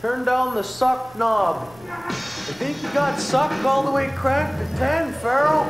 Turn down the suck knob. I think you got sucked all the way cranked to 10, Farrell.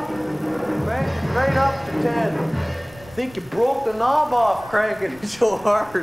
Right, right up to 10. I think you broke the knob off cranking it so hard.